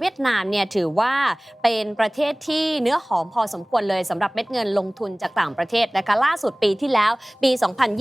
เวียดนามเนี่ยถือว่าเป็นประเทศที่เนื้อหอมพอสมควรเลยสำหรับเม็ดเงินลงทุนจากต่างประเทศนะคะล่าสุดปีที่แล้วปี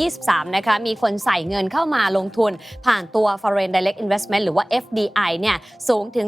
2023 นะคะมีคนใส่เงินเข้ามาลงทุน ผ่านตัว Foreign Direct Investment หรือว่า FDI เนี่ยสูงถึง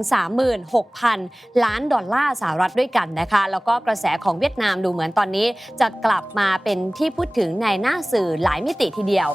36,000 ล้านดอลลาร์สหรัฐด้วยกันนะคะแล้วก็กระแสของเวียดนามดูเหมือนตอนนี้ จะกลับมาเป็นที่พูดถึงในหน้าสื่อหลายมิติทีเดียว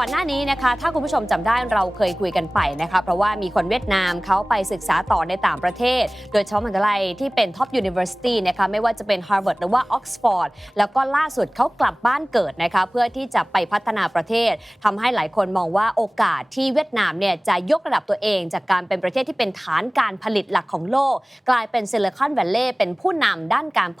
ก่อนหน้านี้นะคะ ถ้าคุณผู้ชมจำได้เราเคยคุยกันไปนะคะ เพราะว่ามีคนเวียดนามเขาไปศึกษาต่อในต่างประเทศ โดยเฉพาะมหาวิทยาลัยที่เป็น Top University นะคะไม่ว่าจะเป็น Harvard หรือว่า Oxford แล้วก็ล่าสุดเขากลับบ้านเกิดนะคะเพื่อที่จะไปพัฒนาประเทศทำให้หลายคนมองว่าโอกาสที่เวียดนามเนี่ยจะยกระดับตัวเอง จากการเป็นประเทศที่เป็นฐานการผลิตหลักของโลก กลายเป็นซิลิคอนแวลลย์เป็นผู้นำด้านการผ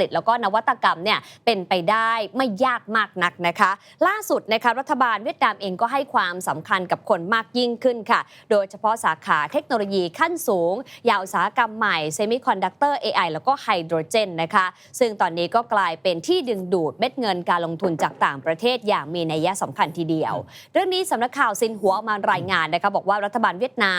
ลิตแล้วก็นวัตกรรมเนี่ยเป็นไปได้ไม่ยากมากนักนะคะ ล่าสุดนะคะรัฐบาลเวียดนามเองก็ให้ความสำคัญกับคนมากยิ่งขึ้นค่ะ โดยเฉพาะสาขาเทคโนโลยีขั้นสูง ยาอุตสาหกรรมใหม่เซมิคอนดักเตอร์ AI แล้วก็ไฮโดรเจนนะคะ ซึ่งตอนนี้ก็กลายเป็นที่ดึงดูดเม็ดเงินการลงทุนจากต่างประเทศอย่างมีนัยสำคัญทีเดียว เรื่องนี้สำนักข่าวซินหัวมารายงานนะคะบอกว่ารัฐบาลเวียดนา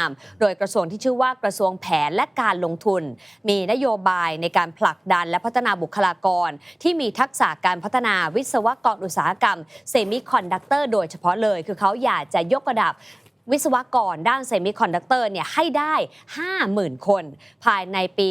ม โดยกระทรวงที่ชื่อว่ากระทรวงแผนและการลงทุน มีนโยบายในการผลักดันและพัฒนาบุคลากร ที่มีทักษะการพัฒนาวิศวกรอุตสาหกรรมเซมิคอนดักเตอร์โดยเฉพาะเลยคือเขาอยากจะยกระดับ วิศวกรด้านเซมิคอนดักเตอร์เนี่ยให้ได้ 50,000 คน ภายในปี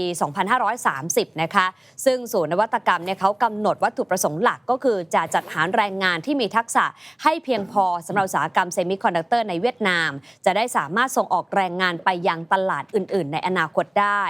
2530 นะคะ ซึ่งศูนย์นวัตกรรมเนี่ยเขากำหนดวัตถุประสงค์หลักก็คือจะจัดหาแรงงานที่มีทักษะให้เพียงพอสำหรับอุตสาหกรรมเซมิคอนดักเตอร์ในเวียดนาม จะได้สามารถส่งออกแรงงานไปยังตลาดอื่น ๆ ในอนาคตได้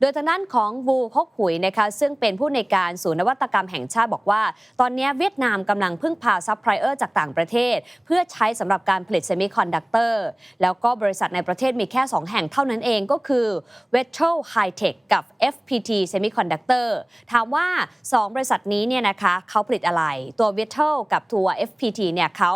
โดยทางด้านของวูคกหุยนะคะซึ่งเป็นผู้ในการศูนย์นวัตกรรมแห่งชาติบอกว่า ตอนนี้เวียดนามกำลังพึ่งพาซัพพลายเออร์จากต่างประเทศ เพื่อใช้สำหรับการผลิตเซมิคอนดักเตอร์แล้วก็บริษัทในประเทศมีแค่ 2 แห่งเท่านั้นเองก็คือ v e t r o High Tech กับ FPT Semiconductor ถามว่า 2 บริษัทนี้เนี่ยนะคะเขาผลิตอะไร ตัว v e t r o กับตัว FPT เนี่ยเขา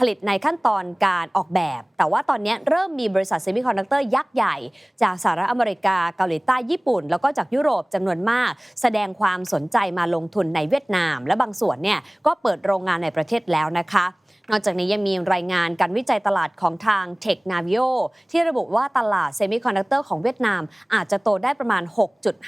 ผลิตในขั้นตอนการออกแบบ แต่ว่าตอนนี้เริ่มมีบริษัทเซมิคอนดักเตอร์ยักษ์ใหญ่ จากสหรัฐอเมริกาเกาหลีใต้ญี่ปุ่น แล้วก็จากยุโรปจำนวนมาก แสดงความสนใจมาลงทุนในเวียดนาม และบางส่วนเนี่ยก็เปิดโรงงานในประเทศแล้วนะคะ นอกจากนี้ยังมีรายงานการวิจัยตลาดของทาง Tech Navio ที่ระบุว่าตลาดเซมิคอนดักเตอร์ของเวียดนาม อาจจะโตได้ประมาณ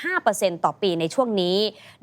6.5%ต่อปีในช่วงนี้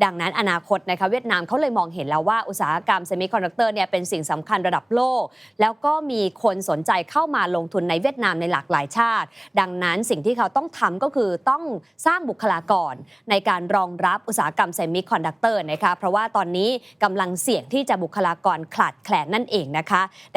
ดังนั้นอนาคตนะคะเวียดนามเขาเลยมองเห็นแล้วว่าอุตสาหกรรมเซมิคอนดักเตอร์เนี่ยเป็นสิ่งสำคัญระดับโลก แล้วก็มีคนสนใจเข้ามาลงทุนในเวียดนามในหลากหลายชาติ ดังนั้นสิ่งที่เขาต้องทำก็คือต้องสร้างบุคลากร ในการรองรับอุตสาหกรรมเซมิคอนดักเตอร์นะคะเพราะว่าตอนนี้กำลังเสี่ยงที่จะบุคลากรขาดแคลนนั่นเองนะคะ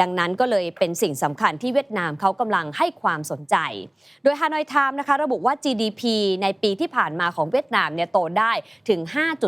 ดังนั้นก็เลยเป็นสิ่งสำคัญที่เวียดนามเขากำลังให้ความสนใจ โดยฮานอยไทม์นะคะระบุว่า GDP ในปีที่ผ่านมาของเวียดนามเนี่ยโตได้ถึง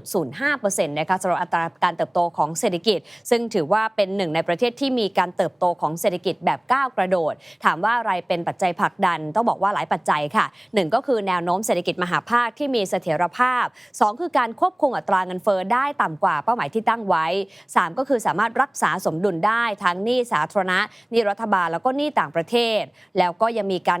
5.05%นะคะสำหรับอัตราการเติบโตของเศรษฐกิจ ซึ่งถือว่าเป็นหนึ่งในประเทศที่มีการเติบโตของเศรษฐกิจแบบก้าวกระโดด ถามว่าอะไรเป็นปัจจัยผลักดัน ต้องบอกว่าหลายปัจจัยค่ะหนึ่งก็คือแนวโน้มเศรษฐกิจมหาภาคที่มีเสถียรภาพ 2 คือการควบคุมอัตราเงินเฟ้อได้ต่ำกว่าเป้าหมายที่ตั้งไว้ 3 ก็คือสามารถรักษาสมดุลได้ทั้ั้งหนี้สาธารณะหนี้รัฐบาลแล้วก็หนี้ต่างประเทศ แล้วก็ยังมีการ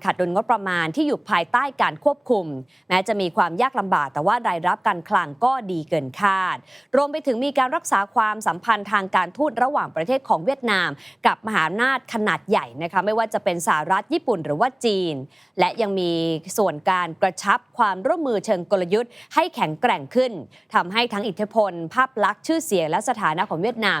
ขาดดุลงบประมาณที่อยู่ภายใต้การควบคุม แม้จะมีความยากลำบาก แต่ว่ารายรับการคลังก็ดีเกินคาด รวมไปถึงมีการรักษาความสัมพันธ์ทางการทูตระหว่างประเทศของเวียดนาม กับมหาอำนาจขนาดใหญ่นะคะไม่ว่าจะเป็นสหรัฐญี่ปุ่นหรือว่าจีน และยังมีส่วนการกระชับความร่วมมือเชิงกลยุทธ์ ให้แข็งแกร่งขึ้นทำให้ทั้งอิทธิพล ภาพลักษณ์ชื่อเสียงและสถานะของเวียดนาม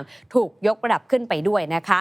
ถูกยกระดับขึ้นไปด้วยนะคะ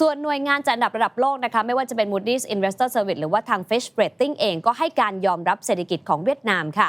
ส่วนหน่วยงานจัดอันดับระดับโลกนะคะ ไม่ว่าจะเป็น Moody's Investor Service หรือว่าทาง Fitch Rating เองก็ให้การยอมรับเศรษฐกิจของเวียดนามค่ะ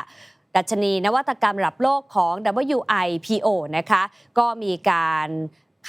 ดัชนีนวัตกรรมระดับโลกของ WIPO นะคะ ก็มีการ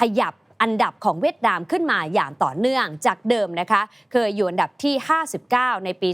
ขยับ อันดับของเวียดนามขึ้นมาอย่างต่อเนื่องจากเดิมนะคะ เคยอยู่อันดับที่ 59 ในปี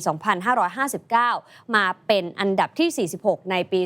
2559 มาเป็นอันดับที่ 46 ในปี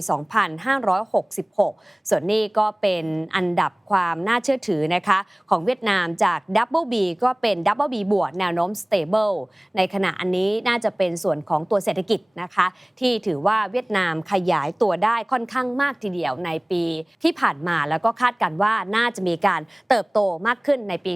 2566 ส่วนนี้ก็เป็นอันดับความน่าเชื่อถือนะคะของเวียดนามจาก Double B ก็เป็น Double B บวกแนวโน้ม Stable ในขณะอันนี้น่าจะเป็นส่วนของตัวเศรษฐกิจนะคะ ที่ถือว่าเวียดนามขยายตัวได้ค่อนข้างมากทีเดียวในปีที่ผ่านมาแล้วก็คาดกันว่าน่าจะมีการเติบโตมากขึ้นในปี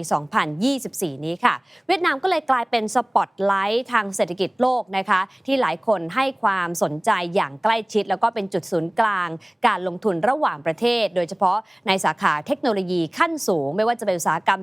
2024 นี้ค่ะ เวียดนามก็เลยกลายเป็นสปอตไลท์ทางเศรษฐกิจโลกนะคะที่หลายคนให้ความสนใจอย่างใกล้ชิด แล้วก็เป็นจุดศูนย์กลาง การลงทุนระหว่างประเทศ โดยเฉพาะในสาขาเทคโนโลยีขั้นสูง ไม่ว่าจะเป็นอุตสาหกรรม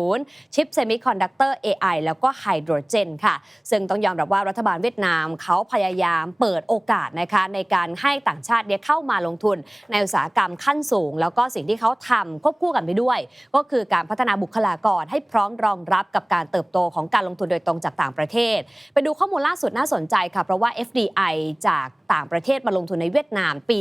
4.0 ชิปเซมิคอนดักเตอร์ AI แล้วก็ไฮโดรเจนค่ะ ซึ่งต้องยอมรับว่ารัฐบาลเวียดนามเขาพยายามเปิดโอกาสนะคะในการให้ต่างชาติเนี่ยเข้ามาลงทุน ในอุตสาหกรรมขั้นสูง แล้วก็สิ่งที่เขาทำควบคู่กันไปด้วย ก็คือการพัฒนาบุคลากร ให้พร้อมรองรับกับการเติบโตของการลงทุนโดยตรงจากต่างประเทศ ไปดูข้อมูลล่าสุดน่าสนใจค่ะ เพราะว่า FDI จากต่างประเทศมาลงทุนในเวียดนามปี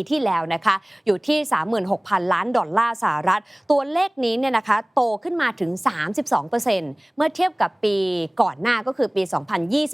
ที่แล้วนะคะ อยู่ที่ 36,000 ล้านดอลลาร์สหรัฐ ตัวเลขนี้เนี่ยนะคะโตขึ้นมาถึง 32%เมื่อเทียบกับปีก่อนหน้าก็คือปี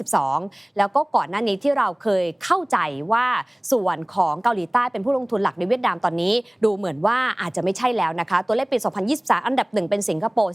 2022 แล้วก็ก่อนหน้านี้ที่เราเคยเข้าใจว่าส่วนของเกาหลีใต้เป็นผู้ลงทุนหลักในเวียดนามตอนนี้ ดูเหมือนว่าอาจจะไม่ใช่แล้วนะคะ ตัวเลขปี 2023 อันดับหนึ่งเป็นสิงคโปร์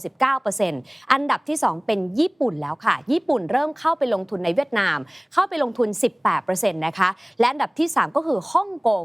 19%อันดับที่ 2 เป็นญี่ปุ่นแล้วค่ะ ญี่ปุ่นเริ่มเข้าไปลงทุนในเวียดนาม เข้าไปลงทุน 18%นะคะและอันดับที่ 3 ก็คือฮ่องกง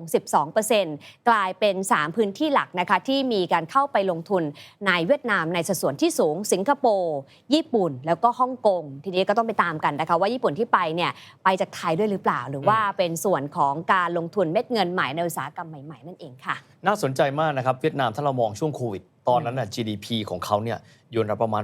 12%กลายเป็น 3 พื้นที่หลักนะคะที่มีการเข้าไปลงทุนในเวียดนามในสัดส่วนที่สูง สิงคโปร์ ญี่ปุ่น แล้วก็ฮ่องกง ทีนี้ก็ต้องไปตามกันนะคะว่าญี่ปุ่นที่ไปเนี่ยไปจากไทยด้วยหรือเปล่า หรือว่าเป็นส่วนของการลงทุนเม็ดเงินใหม่ในอุตสาหกรรมใหม่ๆ นั่นเองค่ะ น่าสนใจมากนะครับ เวียดนามถ้าเรามองช่วงโควิด ตอนนั้นน่ะ GDP ของเขาเนี่ยอยู่ระประมาณ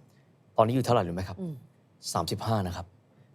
80 ตอนนี้อยู่เท่าไหร่รู้ไหมครับอืม35 นะครับ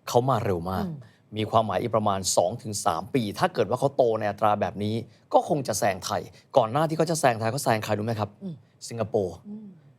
เขามาเร็วมากอืมมีความหมายอีกประมาณ 2-3 ปี ถ้าเกิดว่าเขาโตในอัตราแบบนี้ ก็คงจะแซงไทย ก่อนหน้าที่เขาจะแซงไทยเขาแซงใครรู้ไหมครับอืมสิงคโปร์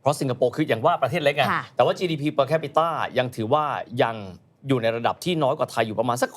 เพราะสิงคโปร์คืออย่างว่าประเทศเล็กไงค่ะแต่ว่า GDP per capita ยังถือว่ายังอยู่ในระดับที่น้อยกว่าไทยอยู่ประมาณสัก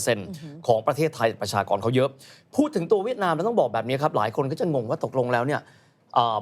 60%ของประเทศไทยประชากรเขาเยอะ พูดถึงตัวเวียดนามเราต้องบอกแบบนี้ครับ หลายคนก็จะงงว่าตกลงแล้วเนี่ยอ่า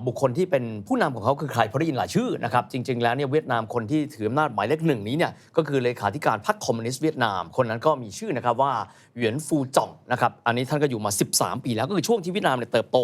บุคคลที่เป็นผู้นำของเขาคือใครเพราะได้ยินหลายชื่อนะครับจริง ๆ แล้วเนี่ยเวียดนามคนที่ถืออำนาจหมายเลขหนึ่งนี้เนี่ยก็คือเลขาธิการพรรคคอมมิวนิสต์เวียดนาม คนนั้นก็มีชื่อนะครับว่าเหวียนฟูจ่องนะครับอันนี้ท่านก็อยู่มา 13 ปีแล้วก็คือช่วงที่เวียดนามเนี่ยเติบโต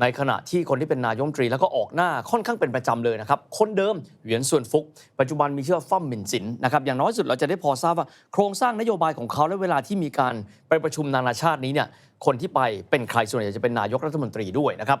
ในขณะที่คนที่เป็นนายกรัฐมนตรีแล้วก็ออกหน้าค่อนข้างเป็นประจำเลยนะครับคนเดิมเหวียนส่วนฟุก ปัจจุบันมีชื่อว่าฟั่มหมินสินนะครับอย่างน้อยสุดเราจะได้พอทราบว่าโครงสร้างนโยบายของเขาและเวลาที่มีการไปประชุมนานาชาตินี้เนี่ยคนที่ไปเป็นใครส่วนใหญ่จะเป็นนายกรัฐมนตรีด้วยนะครับ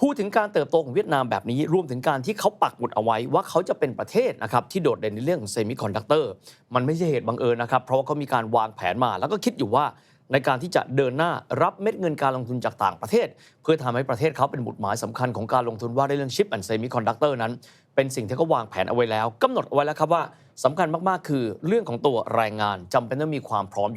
พูดถึงการเติบโตของเวียดนามแบบนี้รวมถึงการที่เขาปักหมุดเอาไว้ว่าเขาจะเป็นประเทศนะครับที่โดดเด่นในเรื่องของเซมิคอนดักเตอร์มันไม่ใช่เหตุบังเอิญนะครับ เพราะว่าเขามีการวางแผนมา แล้วก็คิดอยู่ว่าในการที่จะเดินหน้ารับเม็ดเงินการลงทุนจากต่างประเทศ เพื่อทำให้ประเทศเขาเป็นหมุดหมายสำคัญของการลงทุนว่าในเรื่องชิปแอนเซมิคอนดักเตอร์นั้น เป็นสิ่งที่เขาวางแผนเอาไว้แล้วกำหนดเอาไว้แล้วครับว่าสำคัญมาก ๆ คือเรื่องของตัวแรงงานจำเป็นต้องมีความพร้อมอ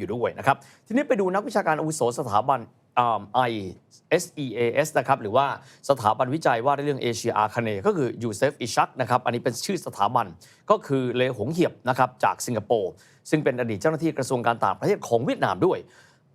ยู่ด้วยนะครับทีนี้ไปดูนักวิชาการอาวุโสสถาบัน I SEAS นะครับหรือว่าสถาบันวิจัยว่าเรื่องเอเชียอาคเนก็คือยูเซฟอิชักนะครับอันนี้เป็นชื่อสถาบันก็คือเลหงเหียบนะครับจากสิงคโปร์ซึ่งเป็นอดีตเจ้าหน้าที่กระทรวงการต่างประเทศของเวียดนามด้วย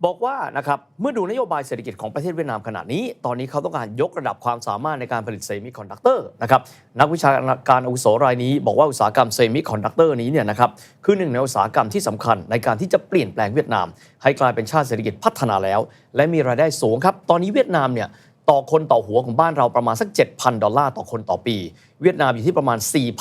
บอกว่านะครับเมื่อดูนโยบายเศรษฐกิจของประเทศเวียดนามขณะนี้ ตอนนี้เขาต้องการยกระดับความสามารถในการผลิตเซมิคอนดักเตอร์นะครับนักวิชาการอาวุโสรายนี้ บอกว่าอุตสาหกรรมเซมิคอนดักเตอร์นี้เนี่ยนะครับคือหนึ่งในอุตสาหกรรมที่สำคัญในการที่จะเปลี่ยนแปลงเวียดนาม ให้กลายเป็นชาติเศรษฐกิจพัฒนาแล้ว และมีรายได้สูงครับ ตอนนี้เวียดนามเนี่ย ต่อคนต่อหัวของบ้านเราประมาณสัก 7,000 ดอลลาร์ต่อคนต่อปี เวียดนามอยู่ที่ประมาณ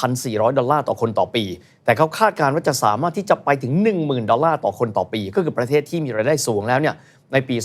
4,400 ดอลลาร์ต่อคนต่อปี แต่เขาคาดการณ์ว่าจะสามารถที่จะไปถึง 10,000 ดอลลาร์ต่อคนต่อปี ก็คือประเทศที่มีรายได้สูงแล้วเนี่ยในปี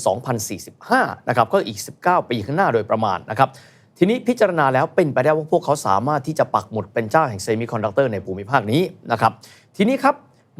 2045 นะครับก็อีก 19 ปีข้างหน้าโดยประมาณนะครับทีนี้พิจารณาแล้วเป็นไปได้ว่าพวกเขาสามารถที่จะปักหมุดเป็นเจ้าแห่งเซมิคอนดักเตอร์ในภูมิภาคนี้นะครับทีนี้ครับ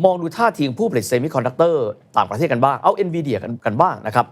มองดูท่าทีของผู้ผลิตเซมิคอนดักเตอร์ต่างประเทศกันบ้างเอา NVIDIA กันกันบ้างนะครับ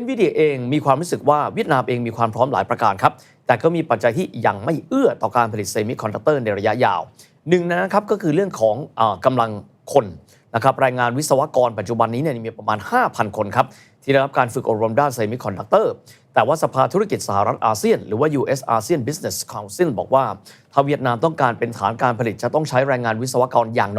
NVIDIA เองมีความรู้สึกว่าเวียดนามเองมีความพร้อมหลายประการครับ แต่ก็มีปัจจัยที่ยังไม่เอื้อต่อการผลิตเซมิคอนดักเตอร์ในระยะยาวหนึ่งนนั้นครับก็คือเรื่องของอากำลังคนนะครับรายงานวิศวกรปัจจุบันนี้เนี่ยมีประมาณ 5,000 คนครับ ที่ได้รับการฝึกอบรมด้านเซมิคอนดักเตอร์แต่ว่าสภาธุรกิจสหรัฐอาเซียน หรือว่า US ASEAN Business Council บอกว่า ถ้าเวียดนามต้องการเป็นฐานการผลิตจะต้องใช้แรงงานวิศวกรอย่าง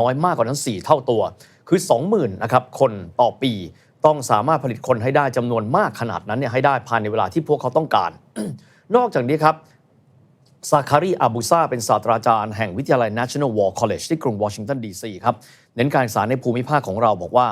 น้อยมากกว่านั้น 4 เท่าตัว คือ 20,000นะครับคนต่อปี ต้องสามารถผลิตคนให้ได้จำนวนมากขนาดนั้นเนี่ยให้ได้ภายในเวลาที่พวกเขาต้องการ นอกจากนี้ครับซาคารีอาบูซาเป็นศาสตราจารย์แห่งวิทยาลัย National War College ที่กรุงวอชิงตันดีซีครับ เน้นการศึกษาในภูมิภาคของเราบอกว่า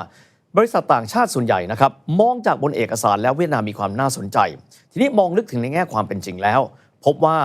บริษัทต่างชาติส่วนใหญ่นะครับ มองจากบนเอกสารแล้วเวียดนามมีความน่าสนใจ ทีนี้มองลึกถึงในแง่ความเป็นจริงแล้ว พบว่า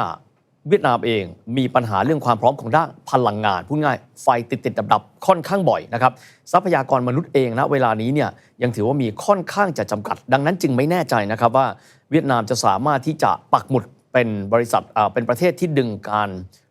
เวียดนามเองมีปัญหาเรื่องความพร้อมของด้านพลังงานพูดง่ายไฟติดติดดับดับค่อนข้างบ่อยนะครับทรัพยากรมนุษย์เองนะเวลานี้เนี่ยยังถือว่ามีค่อนข้างจะจำกัด ดังนั้นจึงไม่แน่ใจนะครับว่าเวียดนามจะสามารถที่จะปักหมุดเป็นบริษัทเป็นประเทศที่ดึงการ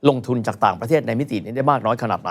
ลงทุนจากต่างประเทศในมิตินี้ได้มากน้อยขนาดไหน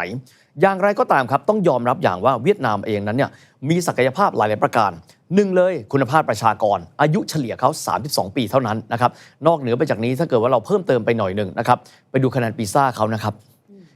อย่างไรก็ตามครับต้องยอมรับอย่างว่าเวียดนามเองนั้นเนี่ยมีศักยภาพหลาย ๆ ประการ หนึ่งเลยคุณภาพประชากร อายุเฉลี่ยเขา 32 ปีเท่านั้นนะครับนอกเหนือไปจากนี้ถ้าเกิดว่าเราเพิ่มเติมไปหน่อยหนึ่งนะครับไปดูคะแนนปีซ่าเขานะครับ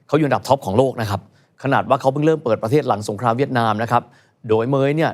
เขาอยู่อันดับท็อปของโลกนะครับขนาดว่าเขาเพิ่งเริ่มเปิดประเทศหลังสงครามเวียดนามนะครับโดยเมยเนี่ย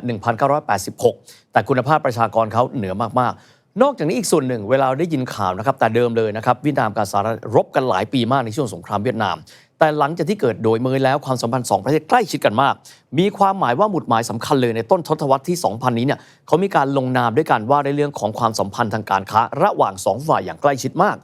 1986 แต่คุณภาพประชากรเขาเหนือมากๆ นอกจากนี้อีกส่วนหนึ่งเวลาได้ยินข่าวนะครับแต่เดิมเลยนะครับเวียดนามกับสหรัฐรบกันหลายปีมากในช่วงสงครามเวียดนาม แต่หลังจากที่เกิดโดยเมยแล้วความสัมพันธ์สองประเทศใกล้ชิดกันมาก มีความหมายว่าหมุดหมายสำคัญเลยในต้นทศวรรษที่ 2000 นี้เนี่ยเขามีการลงนามด้วยกันว่าในเรื่องของความสัมพันธ์ทางการค้า ระหว่างสองฝ่ายอย่างใกล้ชิดมาก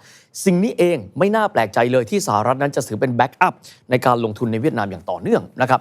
สิ่งนี้เองไม่น่าแปลกใจเลยที่สหรัฐนั้นจะถือเป็นแบ็กอัพในการลงทุนในเวียดนามอย่างต่อเนื่องนะครับ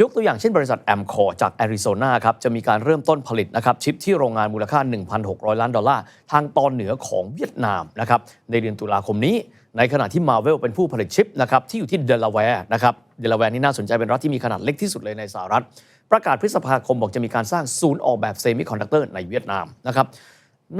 ยกตัวอย่างเช่นบริษัทแอมคอร์จากแอริโซนาครับจะมีการเริ่มต้นผลิตนะครับชิปที่โรงงานมูลค่า 1,600 ล้านดอลลาร์ทางตอนเหนือของเวียดนามนะครับในเดือนตุลาคมนี้ ในขณะที่มาเวลเป็นผู้ผลิตชิปนะครับที่อยู่ที่เดลาแวร์นะครับเดลาแวร์นี่น่าสนใจเป็นรัฐที่มีขนาดเล็กที่สุดเลยในสหรัฐ ประกาศพฤษภาคมบอกจะมีการสร้างศูนย์ออกแบบเซมิคอนดักเตอร์ในเวียดนามนะครับ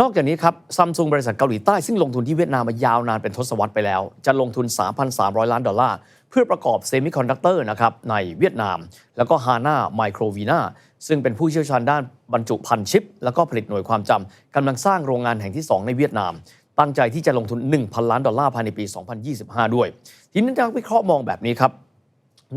นอกจากนี้ครับซัมซุงบริษัทเกาหลีใต้ซึ่งลงทุนที่เวียดนามมายาวนานเป็นทศวรรษไปแล้ว จะลงทุน 3,300 ล้านดอลลาร์ เพื่อประกอบเซมิคอนดักเตอร์นะครับในเวียดนาม แล้วก็ฮาน่าไมโครวีนาซึ่งเป็นผู้เชี่ยวชาญด้านบรรจุภัณฑ์ชิป แล้วก็ผลิตหน่วยความจำกำลังสร้างโรงงานแห่งที่ 2 ในเวียดนาม ตั้งใจที่จะลงทุน 1,000 ล้านดอลลาร์ภายในปี 2025 ด้วย ทีนี้นักวิเคราะห์มองแบบนี้ครับ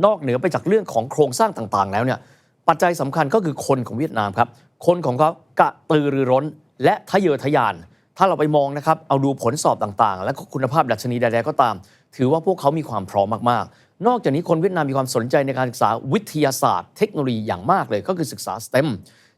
นอกเหนือไปจากเรื่องของโครงสร้างต่างๆ แล้วเนี่ยปัจจัยสำคัญก็คือคนของเวียดนามครับ คนของเขากระตือรือร้น และทะเยอทะยาน ถ้าเราไปมองนะครับ เอาดูผลสอบต่างๆ และก็คุณภาพดัชนีใดๆก็ตาม ถือว่าพวกเขามีความพร้อมมากๆ นอกจากนี้คนเวียดนามมีความสนใจในการศึกษาวิทยาศาสตร์ เทคโนโลยีอย่างมากเลยก็คือศึกษา STEM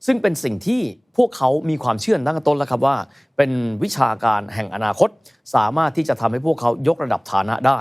ซึ่งเป็นสิ่งที่พวกเขามีความเชื่อตั้งแต่ต้นแล้วครับว่า เป็นวิชาการแห่งอนาคต สามารถที่จะทำให้พวกเขายกระดับฐานะได้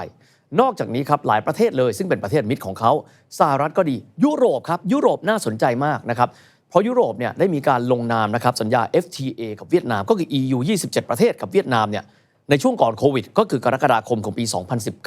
นอกจากนี้ครับหลายประเทศเลยซึ่งเป็นประเทศมิตรของเขาสหรัฐก็ดียุโรปครับยุโรปน่าสนใจมากนะครับเพราะยุโรปเนี่ยได้มีการลงนามนะครับสัญญา FTA กับเวียดนามก็คือ EU 27 ประเทศกับเวียดนามเนี่ย ในช่วงก่อนโควิด ก็คือกรกฎาคมของปี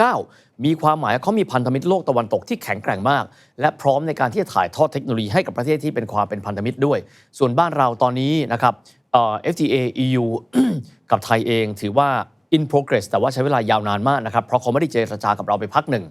2019 มีความหมายเขามีพันธมิตรโลกตะวันตกที่แข็งแกร่งมาก และพร้อมในการที่จะถ่ายทอดเทคโนโลยีให้กับประเทศที่เป็นความเป็นพันธมิตรด้วย ส่วนบ้านเราตอนนี้นะครับเอ่อ FTA EU กับไทยเองถือว่า in progress แต่ว่าใช้เวลายาวนานมากนะครับ เพราะเขาไม่ได้เจรจากับเราไปพักหนึ่ง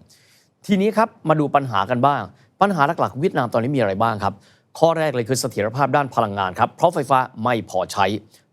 ทีนี้ครับมาดูปัญหากันบ้าง ปัญหาหลักๆเวียดนามตอนนี้มีอะไรบ้างครับ ข้อแรกเลยคือเสถียรภาพด้านพลังงานครับเพราะไฟฟ้าไม่พอใช้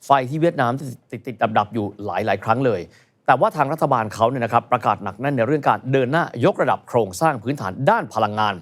ไฟที่เวียดนามติดติดดับดับอยู่หลายหลายครั้งเลย แต่ว่าทางรัฐบาลเขาเนี่ยนะครับประกาศหนักแน่นในเรื่องการเดินหน้ายกระดับโครงสร้างพื้นฐานด้านพลังงาน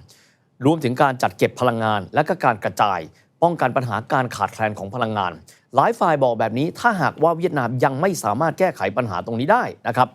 รวมถึงการจัดเก็บพลังงาน และก็การกระจาย ป้องกันปัญหาการขาดแคลนของพลังงาน หลายฝ่ายบอกแบบนี้ถ้าหากว่าเวียดนามยังไม่สามารถแก้ไขปัญหาตรงนี้ได้นะครับ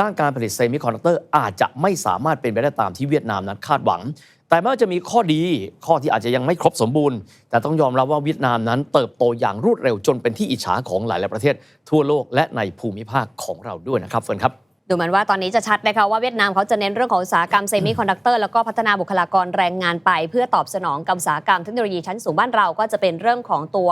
ด้านการผลิตเซมิคอนดักเตอร์อาจจะไม่สามารถเป็นไปได้ตามที่เวียดนามนั้นคาดหวัง แต่แม้ว่าจะมีข้อดีข้อที่อาจจะยังไม่ครบสมบูรณ์ แต่ต้องยอมรับว่าเวียดนามนั้นเติบโตอย่างรวดเร็วจนเป็นที่อิจฉาของหลาย ๆ ประเทศ ทั่วโลกและในภูมิภาคของเราด้วยนะครับเฟิร์นครับดูเหมือนว่าตอนนี้จะชัดนะคะว่าเวียดนามเขาจะเน้นเรื่องของอุตสาหกรรมเซมิคอนดักเตอร์แล้วก็พัฒนาบุคลากรแรงงานไป เพื่อตอบสนองกับอุตสาหกรรมเทคโนโลยีชั้นสูงบ้านเราก็จะเป็นเรื่องของตัว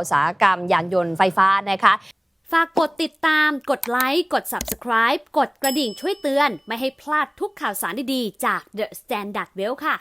อุตสาหกรรมยานยนต์ไฟฟ้านะคะ ฝากกดติดตาม กดไลค์ กด Subscribe กดกระดิ่งช่วยเตือน ไม่ให้พลาดทุกข่าวสารดีๆ จาก The Standard Well ค่ะ